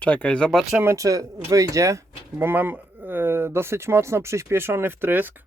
Czekaj, zobaczymy czy wyjdzie, bo mam e, dosyć mocno przyspieszony wtrysk.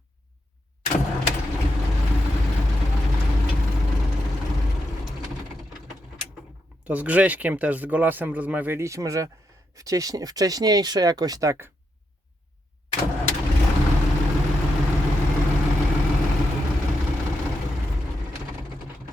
To z Grześkiem też, z Golasem rozmawialiśmy, że wcześnie, wcześniejsze jakoś tak.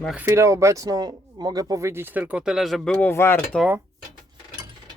Na chwilę obecną mogę powiedzieć tylko tyle, że było warto.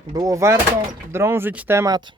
Było warto drążyć temat.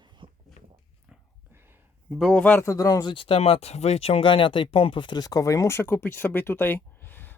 Było warto drążyć temat wyciągania tej pompy wtryskowej. Muszę kupić sobie tutaj,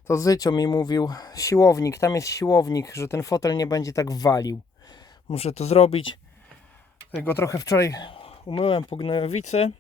to Zycio mi mówił, siłownik. Tam jest siłownik, że ten fotel nie będzie tak walił. Muszę to zrobić. Tego trochę wczoraj umyłem po gnojowicy.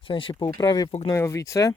W sensie po uprawie po gnojowicy.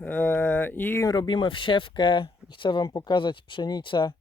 Eee, I robimy wsiewkę. Chcę Wam pokazać pszenicę,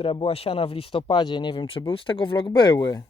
która była siana w listopadzie. Nie wiem, czy był z tego vlog były.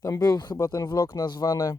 Tam był chyba ten vlog nazwany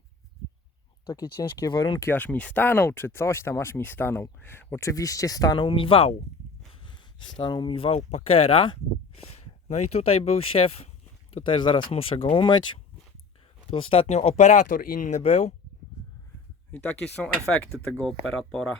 takie ciężkie warunki, aż mi stanął, czy coś tam, aż mi stanął. Oczywiście stanął mi wał. Stanął mi wał Packera. No i tutaj był siew. Tutaj zaraz muszę go umyć. Tu ostatnio operator inny był. I takie są efekty tego operatora.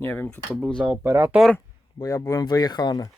Nie wiem, co to był za operator, bo ja byłem wyjechany.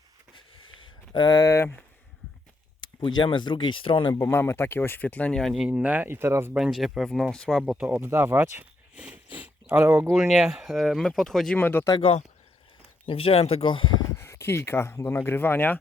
Eee, pójdziemy z drugiej strony, bo mamy takie oświetlenie, a nie inne i teraz będzie pewno słabo to oddawać. Ale ogólnie e, my podchodzimy do tego, nie wziąłem tego kijka do nagrywania.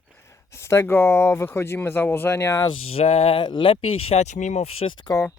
Z tego wychodzimy założenia, że lepiej siać mimo wszystko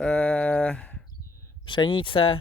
e, pszenicę,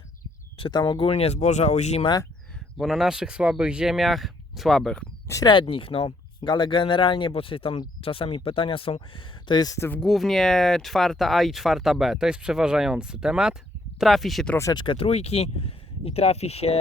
czy tam ogólnie zboża o zimę, bo na naszych słabych ziemiach, słabych, średnich, no, ale generalnie, bo tam czasami pytania są, to jest w głównie czwarta A i czwarta B. To jest przeważający temat. Trafi się troszeczkę trójki i trafi się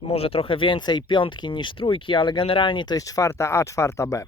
może trochę więcej piątki niż trójki, ale generalnie to jest czwarta A, czwarta B.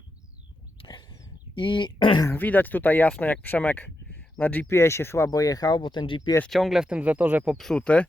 I widać tutaj jasno, jak Przemek na GPS-ie słabo jechał, bo ten GPS ciągle w tym zatorze popsuty.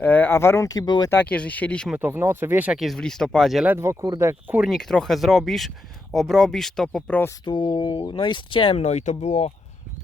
E, A warunki były takie, że sieliśmy to w nocy. Wiesz, jak jest w listopadzie. Ledwo kurde, kurnik trochę zrobisz, obrobisz, to po prostu no jest ciemno i to było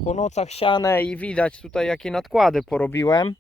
po nocach siane i widać tutaj jakie nadkłady porobiłem.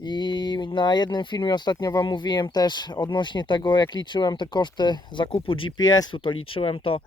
I na jednym filmie ostatnio Wam mówiłem też odnośnie tego, jak liczyłem te koszty zakupu GPS-u, to liczyłem to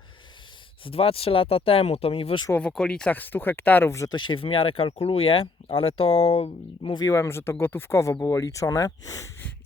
z 2-3 lata temu. To mi wyszło w okolicach 100 hektarów, że to się w miarę kalkuluje, ale to mówiłem, że to gotówkowo było liczone.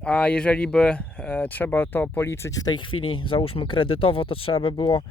A jeżeli by e, trzeba to policzyć w tej chwili, załóżmy kredytowo, to trzeba by było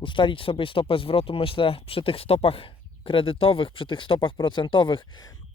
ustalić sobie stopę zwrotu, myślę, przy tych stopach kredytowych, przy tych stopach procentowych,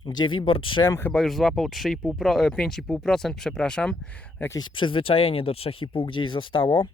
gdzie WIBOR 3M chyba już złapał 3,5%, pro- e, 5,5%, przepraszam, jakieś przyzwyczajenie do 3,5 gdzieś zostało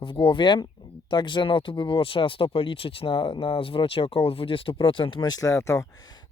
w głowie. Także no tu by było trzeba stopę liczyć na, na zwrocie około 20%, myślę, to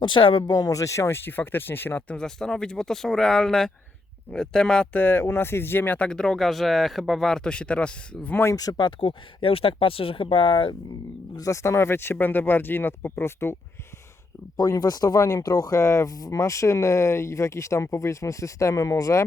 no trzeba by było może siąść i faktycznie się nad tym zastanowić, bo to są realne tematy. U nas jest ziemia tak droga, że chyba warto się teraz, w moim przypadku, ja już tak patrzę, że chyba zastanawiać się będę bardziej nad po prostu poinwestowaniem trochę w maszyny i w jakieś tam powiedzmy systemy może,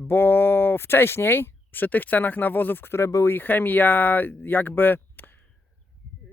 bo wcześniej przy tych cenach nawozów, które były i chemii, ja jakby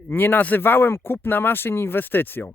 nie nazywałem kupna maszyn inwestycją,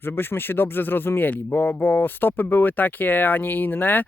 żebyśmy się dobrze zrozumieli, bo, bo stopy były takie, a nie inne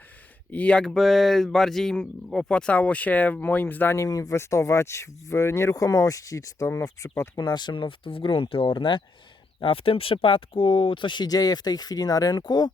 i jakby bardziej opłacało się moim zdaniem inwestować w nieruchomości, czy to no, w przypadku naszym no, w- grunty orne, a w tym przypadku co się dzieje w tej chwili na rynku,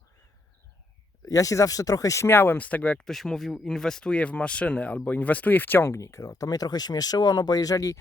ja się zawsze trochę śmiałem z tego, jak ktoś mówił, inwestuje w maszyny albo inwestuje w ciągnik. No, to mnie trochę śmieszyło, no bo jeżeli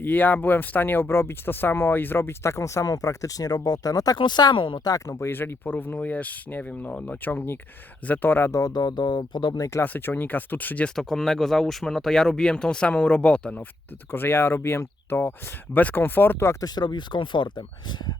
ja byłem w stanie obrobić to samo i zrobić taką samą praktycznie robotę, no taką samą, no tak, no bo jeżeli porównujesz, nie wiem, no, no ciągnik Zetora do, do, do podobnej klasy ciągnika 130-konnego załóżmy, no to ja robiłem tą samą robotę, no tylko że ja robiłem to bez komfortu, a ktoś robił z komfortem.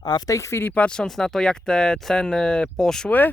A w tej chwili patrząc na to, jak te ceny poszły,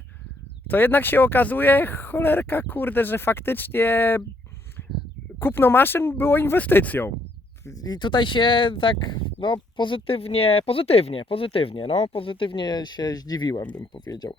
to jednak się okazuje, cholerka kurde, że faktycznie kupno maszyn było inwestycją. I tutaj się tak, no pozytywnie, pozytywnie, pozytywnie, no pozytywnie się zdziwiłem, bym powiedział.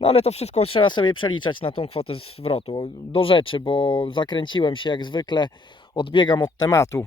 No ale to wszystko trzeba sobie przeliczać na tą kwotę zwrotu. Do rzeczy, bo zakręciłem się jak zwykle, odbiegam od tematu.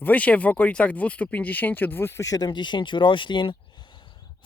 Wysiew w okolicach 250-270 roślin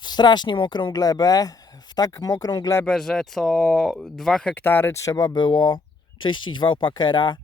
w strasznie mokrą glebę. W tak mokrą glebę, że co 2 hektary trzeba było czyścić wałpakera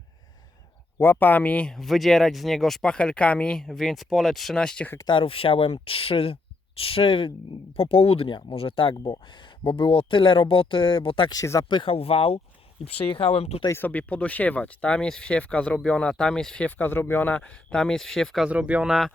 łapami, wydzierać z niego szpachelkami, więc pole 13 hektarów siałem 3, 3 popołudnia, może tak, bo, bo było tyle roboty, bo tak się zapychał wał i przyjechałem tutaj sobie podosiewać. Tam jest wsiewka zrobiona, tam jest wsiewka zrobiona, tam jest wsiewka zrobiona.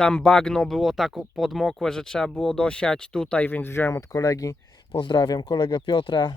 Tam bagno było tak podmokłe, że trzeba było dosiać tutaj, więc wziąłem od kolegi. Pozdrawiam kolegę Piotra.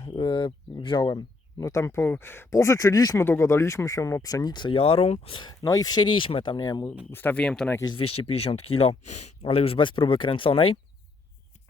Yy, wziąłem. No tam po, pożyczyliśmy, dogadaliśmy się o pszenicę jarą. No i wsieliśmy tam, nie wiem, ustawiłem to na jakieś 250 kg, ale już bez próby kręconej.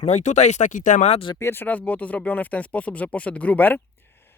No i tutaj jest taki temat, że pierwszy raz było to zrobione w ten sposób, że poszedł gruber,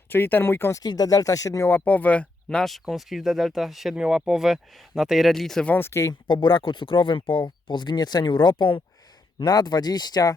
czyli ten mój Conskilde Delta siedmiołapowy, nasz Conskilde Delta siedmiołapowy na tej redlicy wąskiej po buraku cukrowym, po, po zgnieceniu ropą na 20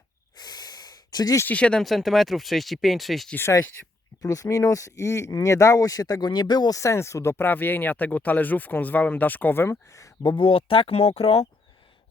37 cm, 35, 36 plus minus i nie dało się tego, nie było sensu do prawienia tego talerzówką z wałem daszkowym, bo było tak mokro,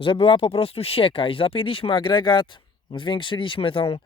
że była po prostu sieka. I zapięliśmy agregat, zwiększyliśmy tą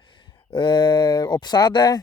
e, obsadę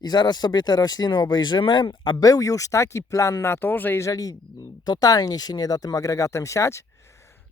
i zaraz sobie te rośliny obejrzymy, a był już taki plan na to, że jeżeli totalnie się nie da tym agregatem siać,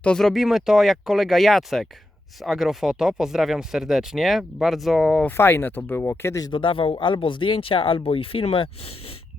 to zrobimy to jak kolega Jacek z Agrofoto, pozdrawiam serdecznie, bardzo fajne to było, kiedyś dodawał albo zdjęcia, albo i filmy,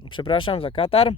przepraszam za katar,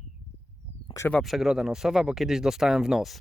krzywa przegroda nosowa, bo kiedyś dostałem w nos,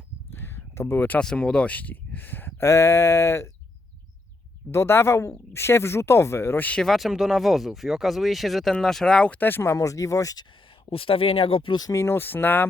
to były czasy młodości. Eee, dodawał siew rzutowy rozsiewaczem do nawozów. I okazuje się, że ten nasz rauch też ma możliwość ustawienia go plus minus na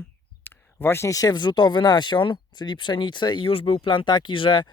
właśnie siew rzutowy nasion, czyli pszenicy. I już był plan taki, że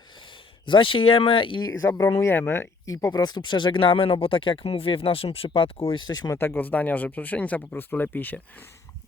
zasiejemy i zabronujemy i po prostu przeżegnamy, no bo tak jak mówię, w naszym przypadku jesteśmy tego zdania, że pszenica po prostu lepiej się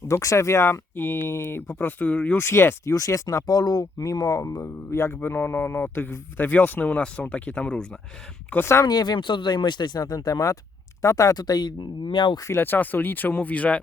dokrzewia i po prostu już jest, już jest na polu, mimo jakby no, no, no tych, te wiosny u nas są takie tam różne. Tylko sam nie wiem, co tutaj myśleć na ten temat. Tata tutaj miał chwilę czasu, liczył, mówi, że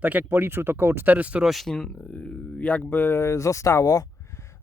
tak jak policzył, to około 400 roślin y, jakby zostało.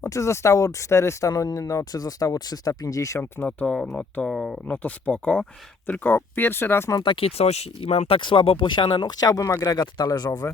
No, czy zostało 400, no, no, czy zostało 350, no to, no, to, no to spoko. Tylko pierwszy raz mam takie coś i mam tak słabo posiane, no chciałbym agregat talerzowy,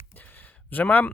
że mam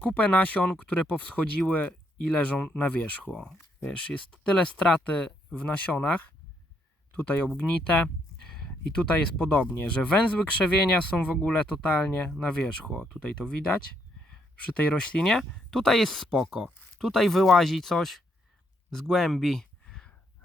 kupę nasion, które powschodziły i leżą na wierzchu. Wiesz, jest tyle straty w nasionach, tutaj obgnite i tutaj jest podobnie, że węzły krzewienia są w ogóle totalnie na wierzchu. Tutaj to widać przy tej roślinie. Tutaj jest spoko. Tutaj wyłazi coś z głębi,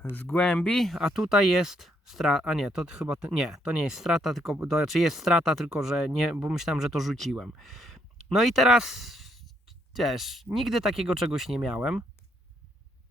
z głębi, a tutaj jest strata, a nie, to chyba, nie, to nie jest strata, tylko, to znaczy jest strata, tylko że nie, bo myślałem, że to rzuciłem. No i teraz, też, nigdy takiego czegoś nie miałem.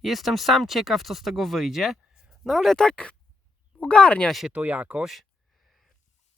Jestem sam ciekaw, co z tego wyjdzie, no ale tak ogarnia się to jakoś.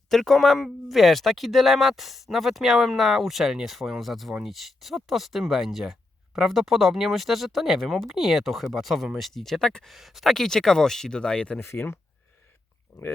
Tylko mam, wiesz, taki dylemat, nawet miałem na uczelnię swoją zadzwonić. Co to z tym będzie? Prawdopodobnie myślę, że to nie wiem, obgnije to chyba. Co wy myślicie? Tak z takiej ciekawości dodaję ten film.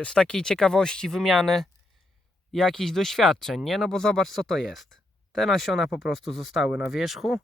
Z takiej ciekawości wymiany jakichś doświadczeń, nie? No bo zobacz, co to jest. Te nasiona po prostu zostały na wierzchu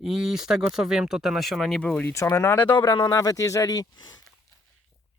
i z tego co wiem, to te nasiona nie były liczone. No ale dobra, no nawet jeżeli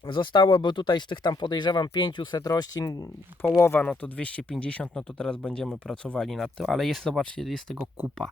zostało, bo tutaj z tych tam podejrzewam 500 roślin, połowa, no to 250, no to teraz będziemy pracowali nad tym, ale jest, zobaczcie, jest tego kupa.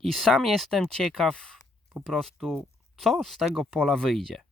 I sam jestem ciekaw po prostu, co z tego pola wyjdzie.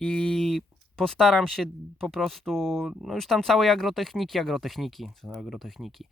I postaram się po prostu, no już tam całej agrotechniki, agrotechniki, agrotechniki.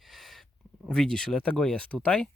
Widzisz, ile tego jest tutaj.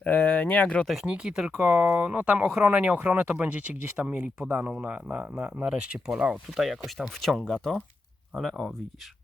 E, nie agrotechniki, tylko no tam ochronę, nie ochronę to będziecie gdzieś tam mieli podaną na, na, na, na reszcie pola. O, tutaj jakoś tam wciąga to, ale o, widzisz.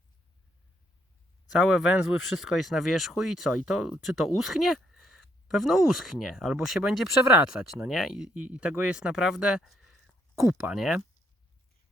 Całe węzły, wszystko jest na wierzchu i co? I to, czy to uschnie? Pewno uschnie albo się będzie przewracać, no nie? I, i, I, tego jest naprawdę kupa, nie?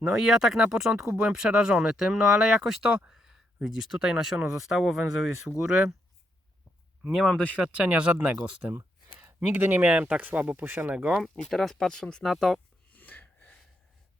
No i ja tak na początku byłem przerażony tym, no ale jakoś to, widzisz, tutaj nasiono zostało, węzeł jest u góry. Nie mam doświadczenia żadnego z tym. Nigdy nie miałem tak słabo posianego i teraz patrząc na to,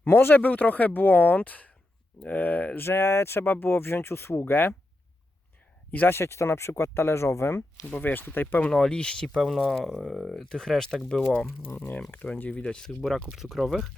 może był trochę błąd, e, że trzeba było wziąć usługę i zasiać to na przykład talerzowym, bo wiesz, tutaj pełno liści, pełno y, tych resztek było, nie wiem jak to będzie widać, tych buraków cukrowych.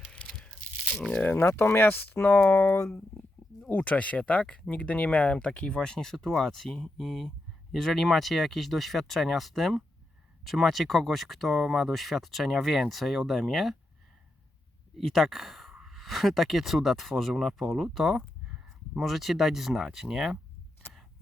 Y, Natomiast no uczę się, tak? Nigdy nie miałem takiej właśnie sytuacji i jeżeli macie jakieś doświadczenia z tym, czy macie kogoś, kto ma doświadczenia więcej ode mnie i tak takie cuda tworzył na polu, to możecie dać znać, nie?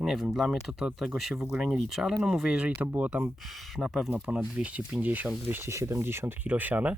Nie wiem, dla mnie to, to tego się w ogóle nie liczy, ale no mówię, jeżeli to było tam na pewno ponad 250-270 kg siane,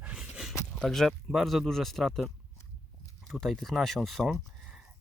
także bardzo duże straty tutaj tych nasion są.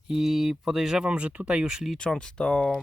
I podejrzewam, że tutaj już licząc to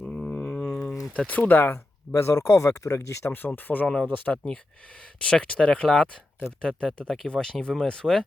mm, te cuda bezorkowe, które gdzieś tam są tworzone od ostatnich 3-4 lat, te, te, te, te takie właśnie wymysły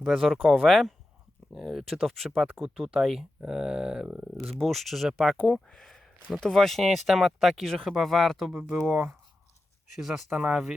bezorkowe, czy to w przypadku tutaj e, zbóż czy rzepaku, no to właśnie jest temat taki, że chyba warto by było się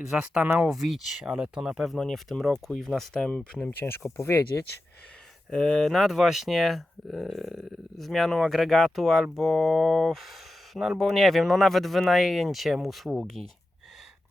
zastanowić, ale to na pewno nie w tym roku i w następnym ciężko powiedzieć, e, nad właśnie e, zmianą agregatu albo, no albo nie wiem, no nawet wynajęciem usługi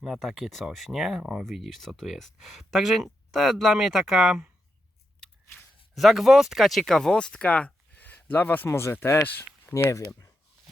na takie coś, nie? O, widzisz co tu jest. Także to dla mnie taka zagwostka, ciekawostka. Dla Was może też, nie wiem.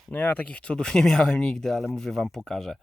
No ja takich cudów nie miałem nigdy, ale mówię Wam pokażę,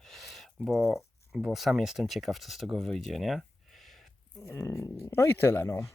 bo, bo sam jestem ciekaw, co z tego wyjdzie, nie? No i tyle, no.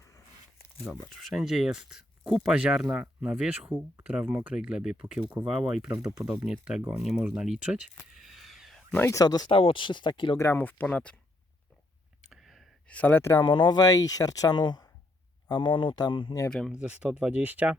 Zobacz, wszędzie jest kupa ziarna na wierzchu, która w mokrej glebie pokiełkowała i prawdopodobnie tego nie można liczyć. No i co, dostało 300 kg ponad saletry amonowej i siarczanu amonu tam, nie wiem, ze 120.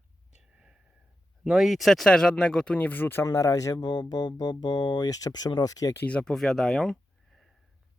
No i CC żadnego tu nie wrzucam na razie, bo, bo, bo, bo jeszcze przymrozki jakieś zapowiadają.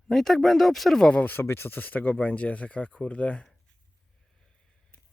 No i tak będę obserwował sobie, co to z tego będzie. Taka kurde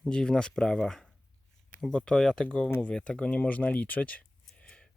dziwna sprawa. No bo to ja tego mówię, tego nie można liczyć.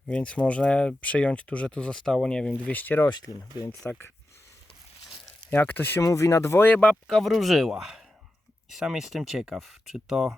Więc można przyjąć tu, że tu zostało, nie wiem, 200 roślin. Więc tak, jak to się mówi, na dwoje babka wróżyła. I sam jestem ciekaw, czy to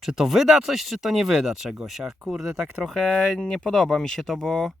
czy to wyda coś, czy to nie wyda czegoś. A kurde, tak trochę nie podoba mi się to, bo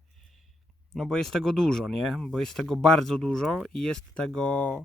no bo jest tego dużo, nie? Bo jest tego bardzo dużo i jest tego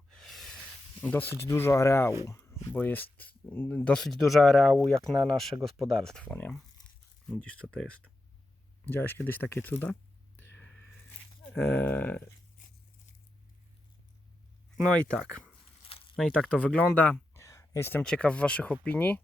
dosyć dużo areału, bo jest dosyć dużo areału jak na nasze gospodarstwo, nie? Widzisz co to jest? Widziałeś kiedyś takie cuda? Eee... No i tak. No i tak to wygląda. Jestem ciekaw Waszych opinii.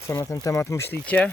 Co na ten temat myślicie?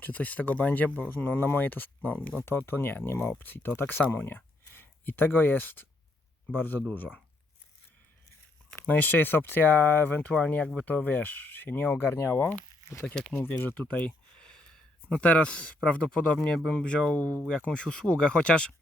Czy coś z tego będzie? Bo no, na moje to, no, no to, to nie, nie ma opcji. To tak samo nie. I tego jest bardzo dużo. No jeszcze jest opcja ewentualnie jakby to wiesz, się nie ogarniało. Bo tak jak mówię, że tutaj no teraz prawdopodobnie bym wziął jakąś usługę, chociaż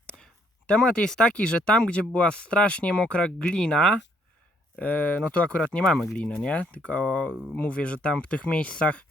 temat jest taki, że tam gdzie była strasznie mokra glina, e, no to akurat nie mamy gliny, nie? Tylko mówię, że tam w tych miejscach,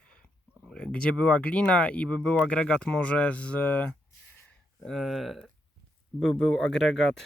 gdzie była glina i by był agregat może z... e, Był, był agregat,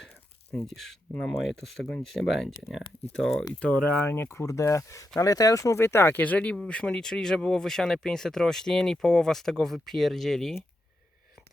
widzisz, na moje to z tego nic nie będzie, nie? I to, i to realnie, kurde... no Ale to ja już mówię tak, jeżeli byśmy liczyli, że było wysiane 500 roślin i połowa z tego wypierdzieli,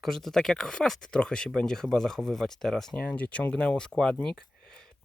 tylko, że to tak jak chwast trochę się będzie chyba zachowywać teraz, nie? Będzie ciągnęło składnik,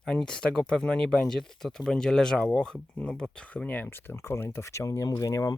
a nic z tego pewno nie będzie, to to będzie leżało, no bo chyba nie wiem, czy ten korzeń to wciągnie, mówię, nie mam,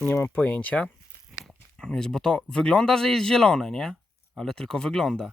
nie mam pojęcia. Wiesz, bo to wygląda, że jest zielone, nie? Ale tylko wygląda.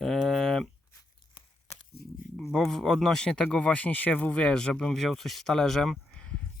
Eee, bo odnośnie tego właśnie siewu, wiesz, żebym wziął coś z talerzem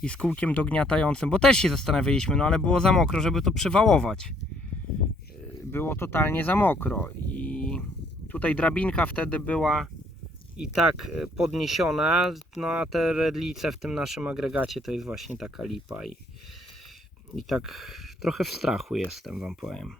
i z kółkiem dogniatającym, bo też się zastanawialiśmy, no ale było za mokro, żeby to przywałować było totalnie za mokro i tutaj drabinka wtedy była i tak e, podniesiona, no a te redlice w tym naszym agregacie to jest właśnie taka lipa i, i tak trochę w strachu jestem wam powiem.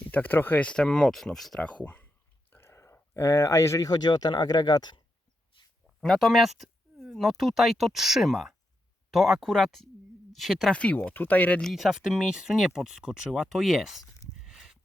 I tak trochę jestem mocno w strachu. E, a jeżeli chodzi o ten agregat natomiast no tutaj to trzyma. To akurat się trafiło. Tutaj redlica w tym miejscu nie podskoczyła, to jest.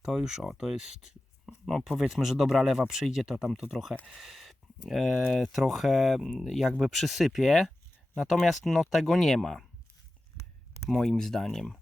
To już o, to jest, no powiedzmy, że dobra lewa przyjdzie, to tam to trochę, e, trochę jakby przysypie. Natomiast no tego nie ma, moim zdaniem.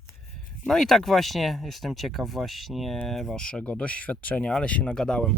No i tak właśnie jestem ciekaw właśnie waszego doświadczenia, ale się nagadałem.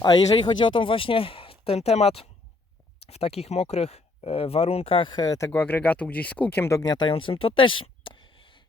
A jeżeli chodzi o tą właśnie ten temat w takich mokrych warunkach e, tego agregatu gdzieś z kółkiem dogniatającym, to też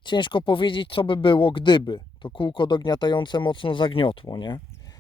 ciężko powiedzieć, co by było, gdyby to kółko dogniatające mocno zagniotło, nie?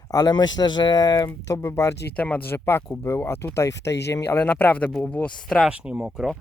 Ale myślę, że to by bardziej temat rzepaku był, a tutaj w tej ziemi, ale naprawdę było, było strasznie mokro.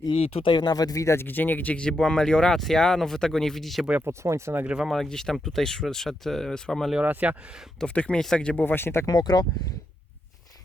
I tutaj nawet widać gdzie niegdzie, gdzie była melioracja, no wy tego nie widzicie, bo ja pod słońce nagrywam, ale gdzieś tam tutaj szedł, e, szła melioracja, to w tych miejscach, gdzie było właśnie tak mokro,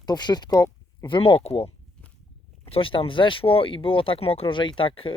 to wszystko wymokło. Coś tam zeszło i było tak mokro, że i tak e,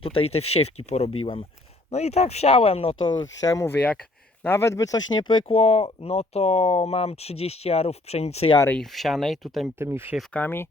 tutaj te wsiewki porobiłem. No i tak wsiałem, no to ja mówię, jak nawet by coś nie pykło, no to mam 30 jarów pszenicy jarej wsianej, tutaj tymi wsiewkami.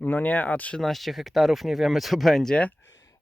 No nie, a 13 hektarów nie wiemy co będzie.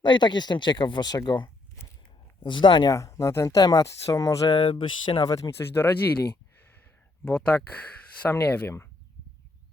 No i tak jestem ciekaw waszego zdania na ten temat, co może byście nawet mi coś doradzili. Bo tak sam nie wiem.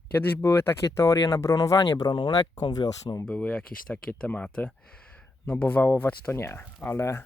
Kiedyś były takie teorie na bronowanie broną lekką wiosną, były jakieś takie tematy. No bo wałować to nie, ale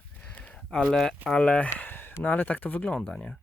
ale ale no ale tak to wygląda, nie?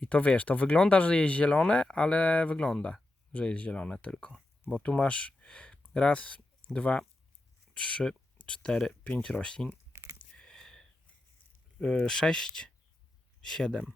I to wiesz, to wygląda, że jest zielone, ale wygląda, że jest zielone tylko. Bo tu masz raz, dwa, trzy, cztery, pięć roślin. Yy, Sześć, siedem,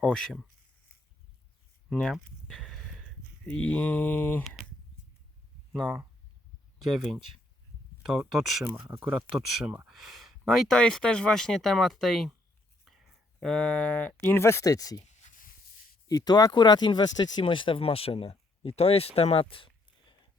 osiem. Nie? I no, dziewięć. To, to trzyma, akurat to trzyma. No i to jest też właśnie temat tej e, inwestycji. I tu akurat inwestycji myślę w maszynę. I to jest temat,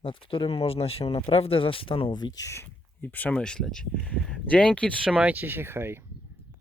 nad którym można się naprawdę zastanowić i przemyśleć. Dzięki, trzymajcie się, hej.